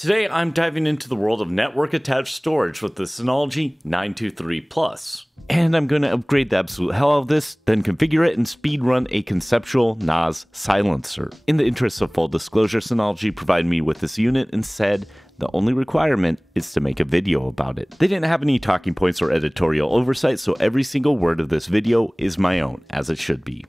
Today I'm diving into the world of network attached storage with the Synology 923 Plus. And I'm going to upgrade the absolute hell out of this, then configure it and speedrun a conceptual NAS silencer. In the interest of full disclosure, Synology provided me with this unit and said the only requirement is to make a video about it. They didn't have any talking points or editorial oversight, so every single word of this video is my own, as it should be.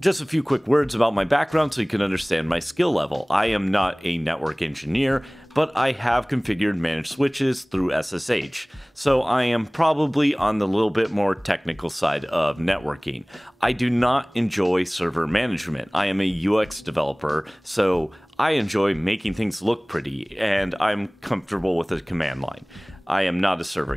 Just a few quick words about my background so you can understand my skill level. I am not a network engineer, but I have configured managed switches through SSH, so I am probably on the little bit more technical side of networking. I do not enjoy server management. I am a UX developer, so I enjoy making things look pretty, and I'm comfortable with the command line. I am not a server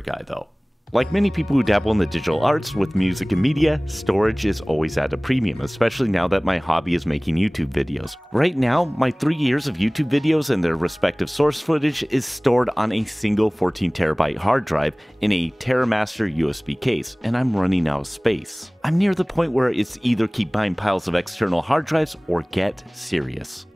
guy though. Like many people who dabble in the digital arts with music and media, storage is always at a premium, especially now that my hobby is making YouTube videos. Right now, my three years of YouTube videos and their respective source footage is stored on a single 14 terabyte hard drive in a TerraMaster USB case, and I'm running out of space. I'm near the point where it's either keep buying piles of external hard drives or get serious.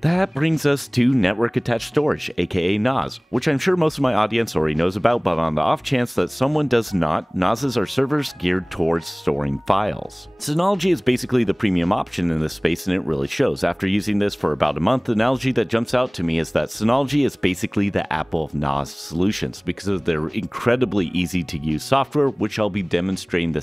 That brings us to network attached storage, aka NAS, which I'm sure most of my audience already knows about, but on the off chance that someone does not, NASs are servers geared towards storing files. Synology is basically the premium option in this space and it really shows. After using this for about a month, the analogy that jumps out to me is that Synology is basically the Apple of NAS solutions because of their incredibly easy to use software, which I'll be demonstrating the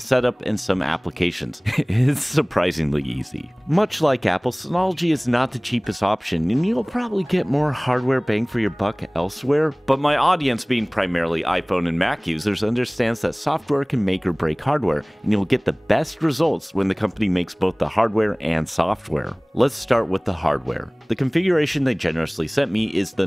setup and some applications applications. it's surprisingly easy. Much like Apple, Synology is not the cheapest option, and you'll probably get more hardware bang for your buck elsewhere, but my audience being primarily iPhone and Mac users understands that software can make or break hardware, and you'll get the best results when the company makes both the hardware and software. Let's start with the hardware. The configuration they generously sent me is the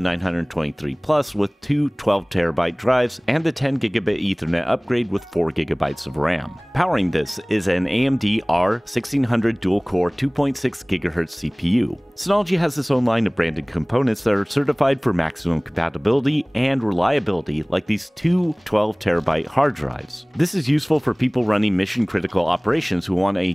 923 Plus with two 12TB drives and the 10GB Ethernet upgrade with 4GB of RAM. Powering this is an AMD R1600 dual-core 2.6 GHz CPU. Synology has its own line of branded components that are certified for maximum compatibility and reliability, like these two 12TB hard drives. This is useful for people running mission-critical operations who want a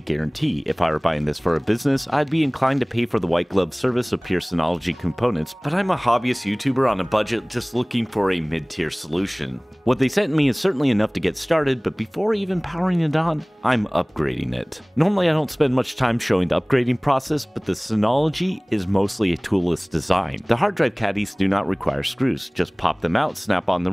guarantee. If I were buying this for a business, I'd be inclined to pay for the white glove service of pure Synology components, but I'm a hobbyist YouTuber on a budget just looking for a mid-tier solution. What they sent me is certainly enough to get started, but before even powering it on, I'm upgrading it. Normally I don't spend much time showing the upgrading process, but the Synology is mostly a toolless design. The hard drive caddies do not require screws, just pop them out, snap on the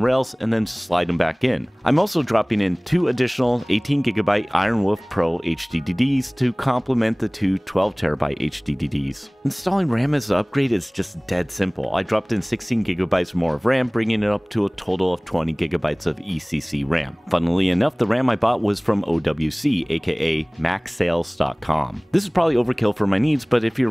rails, and then slide them back in. I'm also dropping in two additional 18GB Ironwolf Pro HDDs to complement the two 12TB HDDs. Installing RAM as an upgrade is just dead simple. I dropped in 16GB more of RAM, bringing it up to a total of 20GB of ECC RAM. Funnily enough, the RAM I bought was from OWC, aka MacSales.com. This is probably overkill for my needs, but if you're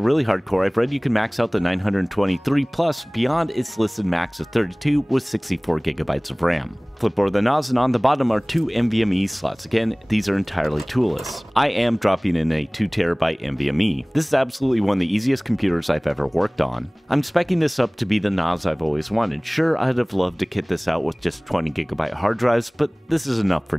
really hardcore, I've read you can max out the 923 Plus beyond its listed max of 32 with 64 gigabytes of RAM. Flipboard the NAS and on the bottom are two NVMe slots. Again, these are entirely toolless. I am dropping in a 2TB NVMe. This is absolutely one of the easiest computers I've ever worked on. I'm specking this up to be the NAS I've always wanted. Sure, I'd have loved to kit this out with just 20GB hard drives, but this is enough for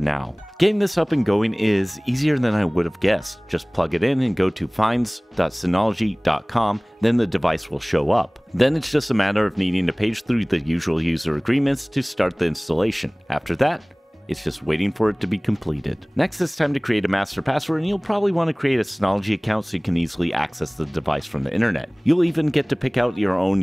now. Getting this up and going is easier than I would have guessed. Just plug it in and go to finds.synology.com, then the device will show up. Then it's just a matter of needing to page through the usual user agreements to start the installation. After that, it's just waiting for it to be completed. Next, it's time to create a master password, and you'll probably want to create a Synology account so you can easily access the device from the internet. You'll even get to pick out your own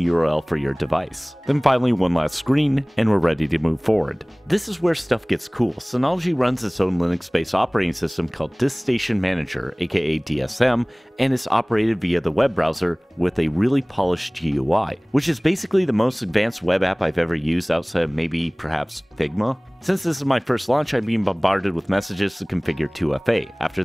URL for your device. Then finally, one last screen, and we're ready to move forward. This is where stuff gets cool. Synology runs its own Linux-based operating system called DiskStation Manager, aka DSM, and it's operated via the web browser with a really polished GUI, which is basically the most advanced web app I've ever used outside of maybe perhaps Figma. Since this is my first launch, I'm being bombarded with messages to configure 2FA. After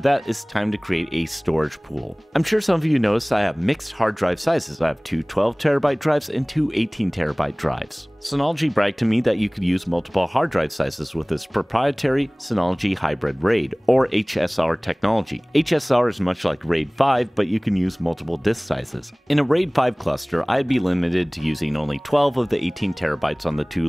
that, it's time to create a storage pool. I'm sure some of you noticed I have mixed hard drive sizes. I have two 12TB drives and two 18TB drives. Synology bragged to me that you could use multiple hard drive sizes with its proprietary Synology Hybrid RAID, or HSR technology. HSR is much like RAID 5, but you can use multiple disk sizes. In a RAID 5 cluster, I'd be limited to using only 12 of the 18 terabytes on the two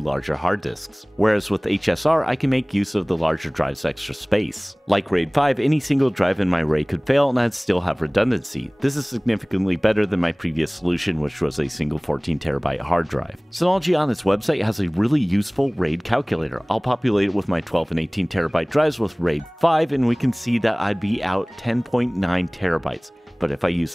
larger hard disks, whereas with HSR I can make use of the larger drive's extra space. Like RAID 5, any single drive in my array could fail and I'd still have redundancy. This is significantly better than my previous solution, which was a single 14 terabyte hard drive. Synology on its website has a really useful RAID calculator. I'll populate it with my 12 and 18TB drives with RAID 5 and we can see that I'd be out 10.9 terabytes but if I use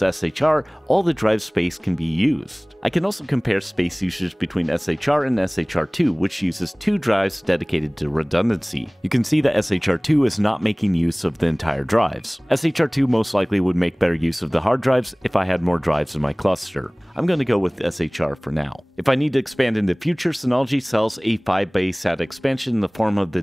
SHR, all the drive space can be used. I can also compare space usage between SHR and SHR2, which uses two drives dedicated to redundancy. You can see that SHR2 is not making use of the entire drives. SHR2 most likely would make better use of the hard drives if I had more drives in my cluster. I'm going to go with SHR for now. If I need to expand in the future, Synology sells a 5-bay SATA expansion in the form of the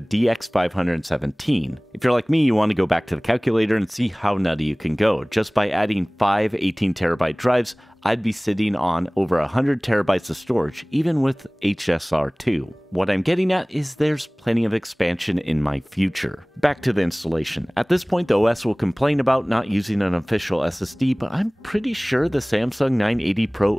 DX517. If you're like me, you want to go back to the calculator and see how nutty you can go. Just by adding 5 18TB drives, I'd be sitting on over 100 terabytes of storage, even with HSR2. What I'm getting at is there's plenty of expansion in my future. Back to the installation. At this point, the OS will complain about not using an official SSD, but I'm pretty sure the Samsung 980 Pro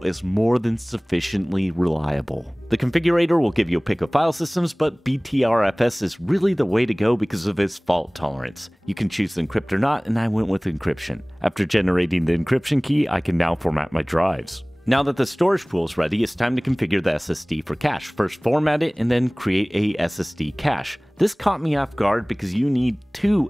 is more than sufficiently reliable. The configurator will give you a pick of file systems, but BTRFS is really the way to go because of its fault tolerance. You can choose to encrypt or not, and I went with encryption. After generating the encryption key, I can now format my drives. Now that the storage pool is ready, it's time to configure the SSD for cache. First format it and then create a SSD cache. This caught me off guard because you need two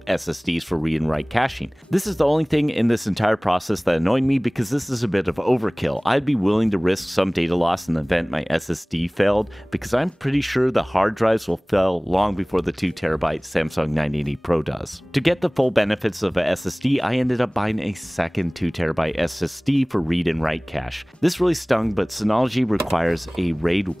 SSDs for read and write caching. This is the only thing in this entire process that annoyed me because this is a bit of overkill. I'd be willing to risk some data loss in the event my SSD failed because I'm pretty sure the hard drives will fail long before the 2TB Samsung 980 Pro does. To get the full benefits of a SSD, I ended up buying a second 2TB SSD for read and write cache. This really stung, but Synology requires a RAID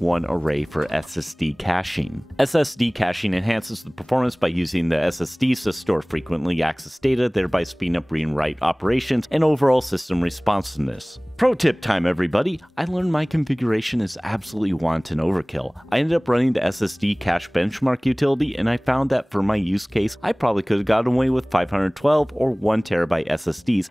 1 array for SSD caching. SSD caching enhances enhances the performance by using the SSDs to store frequently accessed data, thereby speeding up read and write operations and overall system responsiveness. Pro tip time, everybody! I learned my configuration is absolutely wanton overkill. I ended up running the SSD cache benchmark utility, and I found that for my use case, I probably could have gotten away with 512 or 1TB SSDs,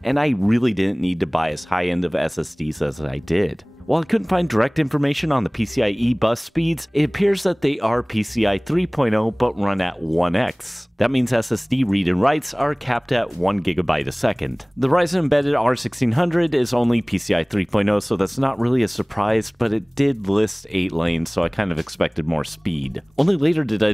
and I really didn't need to buy as high end of SSDs as I did. While I couldn't find direct information on the PCIe bus speeds, it appears that they are PCI 3.0 but run at 1x. That means SSD read and writes are capped at 1 gigabyte a second. The Ryzen embedded R1600 is only PCI 3.0, so that's not really a surprise, but it did list 8 lanes, so I kind of expected more speed. Only later did I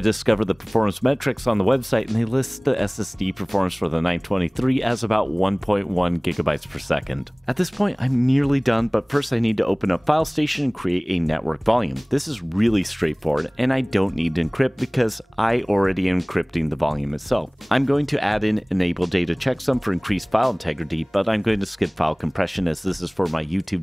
discover the performance metrics on the website, and they list the SSD performance for the 923 as about 1.1 gigabytes per second. At this point, I'm nearly done, but first I need to open up FileStation and create a network volume. This is really straightforward, and I don't need to encrypt because I already am encrypting the volume volume itself. I'm going to add in enable data checksum for increased file integrity, but I'm going to skip file compression as this is for my YouTube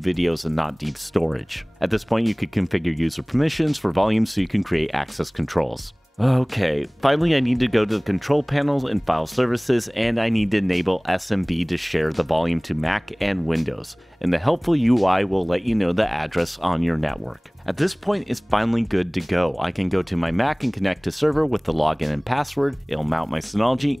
videos and not deep storage. At this point, you could configure user permissions for volume so you can create access controls. Okay, finally I need to go to the control panel and file services and I need to enable SMB to share the volume to Mac and Windows, and the helpful UI will let you know the address on your network. At this point, it's finally good to go. I can go to my Mac and connect to server with the login and password, it'll mount my Synology,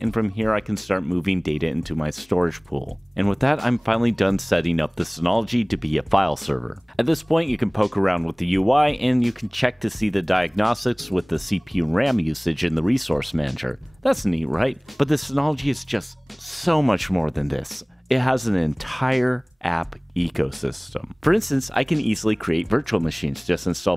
and from here I can start moving data into my storage pool. And with that, I'm finally done setting up the Synology to be a file server. At this point, you can poke around with the UI and you can check to see the diagnostics with the CPU RAM usage in the resource manager. That's neat, right? But the Synology is just so much more than this. It has an entire app ecosystem. For instance, I can easily create virtual machines. Just install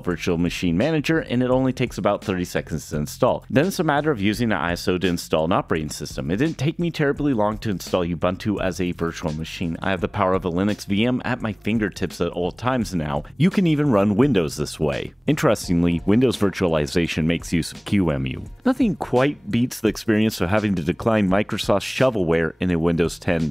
Virtual Machine Manager and it only takes about 30 seconds to install. Then it's a matter of using an ISO to install an operating system. It didn't take me terribly long to install Ubuntu as a virtual machine. I have the power of a Linux VM at my fingertips at all times now. You can even run Windows this way. Interestingly, Windows virtualization makes use of QEMU. Nothing quite beats the experience of having to decline Microsoft shovelware in a Windows 10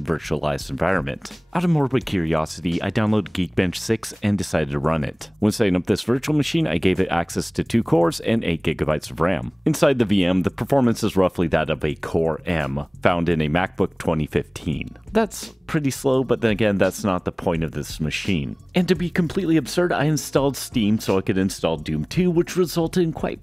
virtualized environment. Out of morbid curiosity, I downloaded Geekbench 6 and decided to run it. When setting up this virtual machine, I gave it access to 2 cores and 8 gigabytes of RAM. Inside the VM, the performance is roughly that of a Core M, found in a MacBook 2015. That's pretty slow, but then again, that's not the point of this machine. And to be completely absurd, I installed Steam so I could install Doom 2, which resulted in quite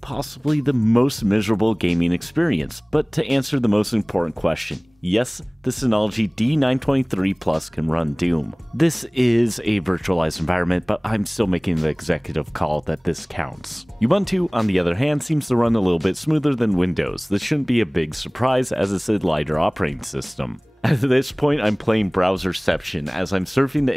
possibly the most miserable gaming experience. But to answer the most important question, Yes, the Synology D923 Plus can run Doom. This is a virtualized environment, but I'm still making the executive call that this counts. Ubuntu, on the other hand, seems to run a little bit smoother than Windows. This shouldn't be a big surprise as it's a lighter operating system. At this point, I'm playing Browserception as I'm surfing the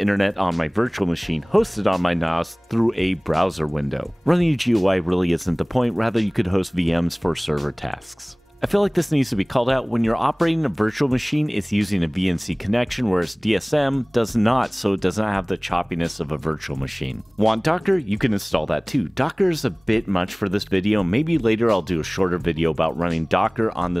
internet on my virtual machine hosted on my NAS through a browser window. Running a GUI really isn't the point, rather you could host VMs for server tasks. I feel like this needs to be called out when you're operating a virtual machine, it's using a VNC connection, whereas DSM does not, so it doesn't have the choppiness of a virtual machine. Want Docker? You can install that too. Docker is a bit much for this video. Maybe later I'll do a shorter video about running Docker on the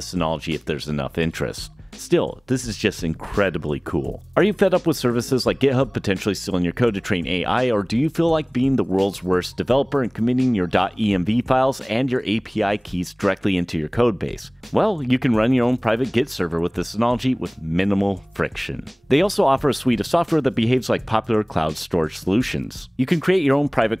Synology if there's enough interest. Still, this is just incredibly cool. Are you fed up with services like GitHub potentially stealing your code to train AI, or do you feel like being the world's worst developer and committing your .env files and your API keys directly into your codebase? Well, you can run your own private Git server with this Synology with minimal friction. They also offer a suite of software that behaves like popular cloud storage solutions. You can create your own private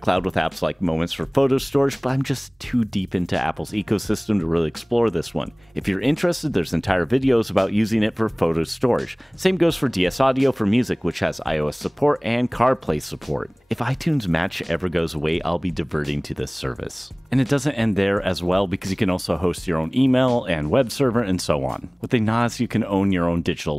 cloud with apps like Moments for photo storage, but I'm just too deep into Apple's ecosystem to really explore this one. If you're interested, there's entire videos about using it for photo storage. Same goes for DS Audio for music, which has iOS support and CarPlay support. If iTunes Match ever goes away, I'll be diverting to this service. And it doesn't end there as well because you can also host your own email and web server and so on. With a NAS, you can own your own digital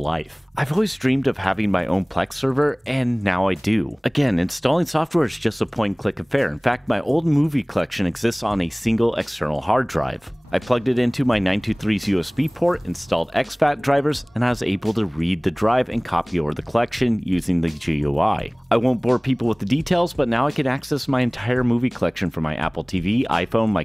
life. I've always dreamed of having my own Plex server, and now I do. Again, installing software is just a point click affair. In fact, my old movie collection exists on a single external hard drive. I plugged it into my 923's USB port, installed exFAT drivers, and I was able to read the drive and copy over the collection using the GUI. I won't bore people with the details, but now I can access my entire movie collection from my Apple TV, iPhone, my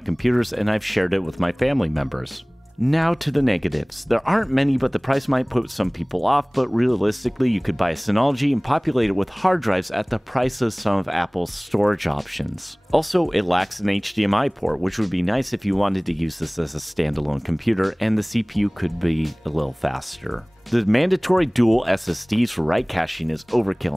computers, and I've shared it with my family members. Now to the negatives. There aren't many, but the price might put some people off, but realistically, you could buy a Synology and populate it with hard drives at the price of some of Apple's storage options. Also, it lacks an HDMI port, which would be nice if you wanted to use this as a standalone computer, and the CPU could be a little faster. The mandatory dual SSDs for write caching is overkill,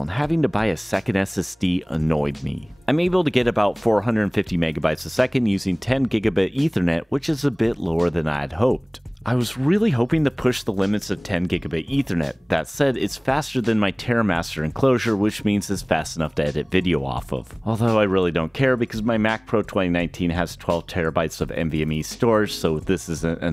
and having to buy a second SSD annoyed me. I'm able to get about 450 megabytes a second using 10 gigabit Ethernet, which is a bit lower than I had hoped. I was really hoping to push the limits of 10 gigabit Ethernet. That said, it's faster than my TerraMaster enclosure, which means it's fast enough to edit video off of. Although I really don't care because my Mac Pro 2019 has 12 terabytes of NVMe storage, so this isn't a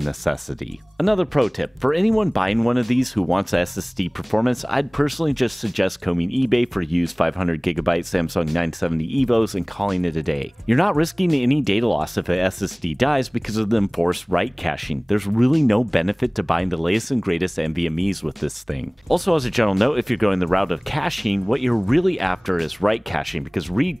necessity. Another pro tip, for anyone buying one of these who wants SSD performance, I'd personally just suggest combing eBay for used 500 gigabyte Samsung 970 And calling it a day. You're not risking any data loss if a SSD dies because of the enforced write caching. There's really no benefit to buying the latest and greatest NVMEs with this thing. Also as a general note, if you're going the route of caching, what you're really after is write caching because read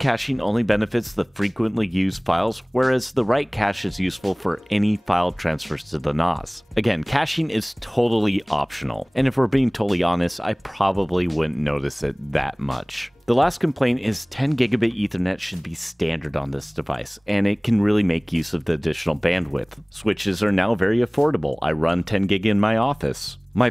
caching only benefits the frequently used files, whereas the write cache is useful for any file transfers to the NAS. Again, caching is totally optional, and if we're being totally honest, I probably wouldn't notice it that much. The last complaint is 10 gigabit Ethernet should be standard on this device, and it can really make use of the additional bandwidth. Switches are now very affordable. I run 10 gig in my office. My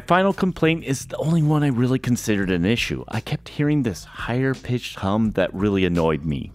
final complaint is the only one I really considered an issue. I kept hearing this higher pitched hum that really annoyed me.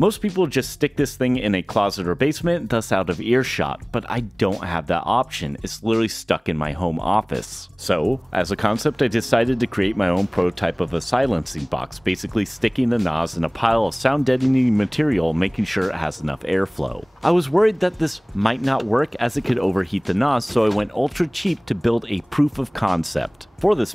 Most people just stick this thing in a closet or basement, thus out of earshot, but I don't have that option. It's literally stuck in my home office. So, as a concept, I decided to create my own prototype of a silencing box, basically sticking the NAS in a pile of sound deadening material, making sure it has enough airflow. I was worried that this might not work as it could overheat the NAS, so I went ultra cheap to build a proof of concept. For this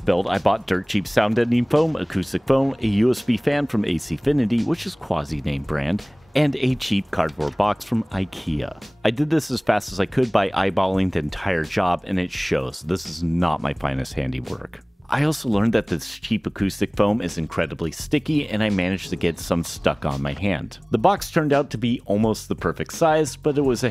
build, I bought dirt cheap sound deadening foam, acoustic foam, a USB fan from AC Infinity, which is quasi-name brand, and a cheap cardboard box from IKEA. I did this as fast as I could by eyeballing the entire job, and it shows. This is not my finest handiwork. I also learned that this cheap acoustic foam is incredibly sticky and I managed to get some stuck on my hand. The box turned out to be almost the perfect size, but it was a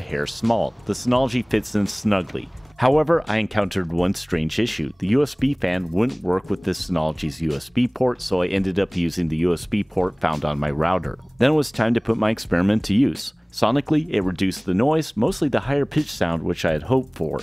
hair small. The Synology fits in snugly. However, I encountered one strange issue. The USB fan wouldn't work with this Synology's USB port, so I ended up using the USB port found on my router. Then it was time to put my experiment to use. Sonically, it reduced the noise, mostly the higher pitch sound which I had hoped for.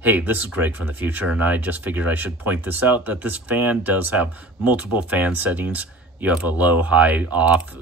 Hey, this is Greg from the future, and I just figured I should point this out that this fan does have multiple fan settings. You have a low, high, off,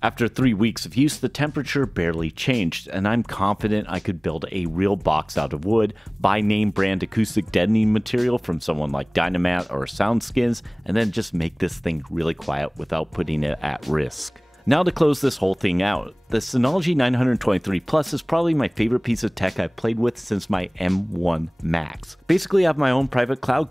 After three weeks of use, the temperature barely changed, and I'm confident I could build a real box out of wood, buy name brand acoustic deadening material from someone like Dynamat or Soundskins, and then just make this thing really quiet without putting it at risk. Now to close this whole thing out, the Synology 923 Plus is probably my favorite piece of tech I've played with since my M1 Max. Basically, I have my own private cloud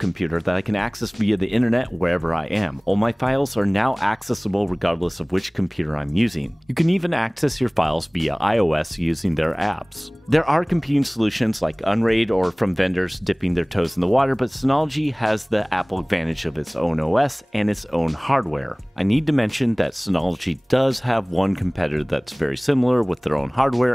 computer that I can access via the internet wherever I am. All my files are now accessible regardless of which computer I'm using. You can even access your files via iOS using their apps. There are competing solutions like Unraid or from vendors dipping their toes in the water, but Synology has the Apple advantage of its own OS and its own hardware. I need to mention that Synology does have one competitor that's very very similar with their own hardware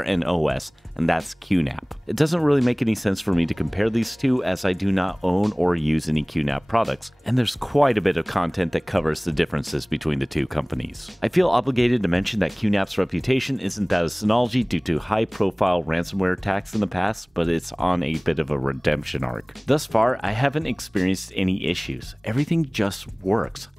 and OS, and that's QNAP. It doesn't really make any sense for me to compare these two as I do not own or use any QNAP products, and there's quite a bit of content that covers the differences between the two companies. I feel obligated to mention that QNAP's reputation isn't that of Synology due to high profile ransomware attacks in the past, but it's on a bit of a redemption arc. Thus far, I haven't experienced any issues. Everything just works.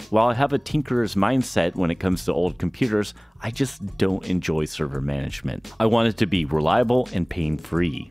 While I have a tinkerer's mindset when it comes to old computers, I just don't enjoy server management. I want it to be reliable and pain free.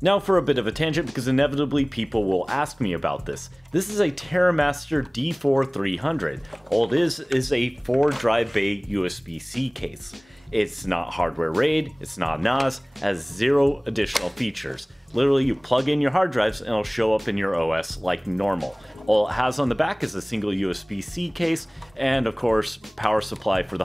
Now for a bit of a tangent because inevitably people will ask me about this. This is a TerraMaster D4 300. All it is is a 4 drive bay USB-C case. It's not hardware RAID, it's not NAS, has zero additional features. Literally you plug in your hard drives and it'll show up in your OS like normal. All it has on the back is a single USB-C case and of course power supply for the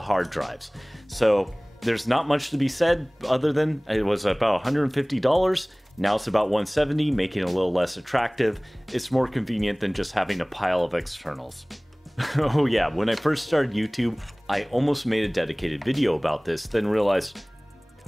hard drives. So there's not much to be said other than it was about $150. Now it's about $170, making it a little less attractive. It's more convenient than just having a pile of externals. oh yeah, when I first started YouTube, I almost made a dedicated video about this, then realized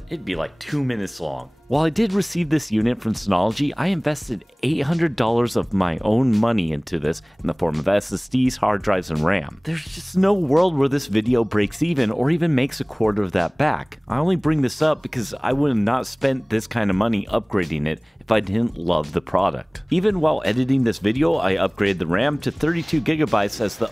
it'd be like two minutes long. While I did receive this unit from Synology, I invested $800 of my own money into this in the form of SSDs, hard drives, and RAM. There's just no world where this video breaks even or even makes a quarter of that back. I only bring this up because I would have not spent this kind of money upgrading it if I didn't love the product. Even while editing this video, I upgraded the RAM to 32GB as the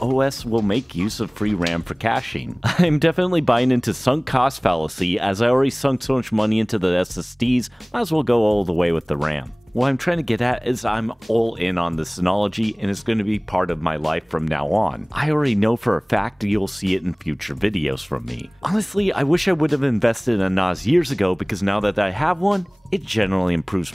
OS will make use of free RAM for caching. I'm definitely buying into sunk cost fallacy as I already sunk so much money into the SSDs might as well go all the way with the RAM. What I'm trying to get at is I'm all in on the Synology and it's going to be part of my life from now on. I already know for a fact you'll see it in future videos from me. Honestly, I wish I would have invested in a NAS years ago because now that I have one, it generally improves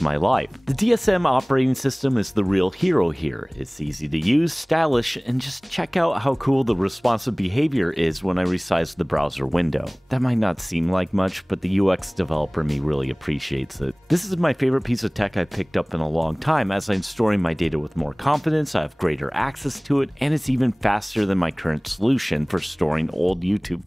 my life. The DSM operating system is the real hero here. It's easy to use, stylish, and just check out how cool the responsive behavior is when I resize the browser window. That might not seem like much, but the UX developer me really appreciates it. This is my favorite piece of tech I've picked up in a long time as I'm storing my data with more confidence, I have greater access to it, and it's even faster than my current solution for storing old YouTube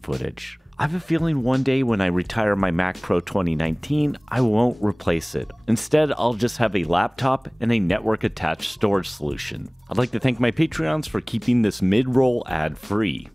footage. I have a feeling one day when I retire my Mac Pro 2019, I won't replace it. Instead, I'll just have a laptop and a network attached storage solution. I'd like to thank my Patreons for keeping this mid roll ad free.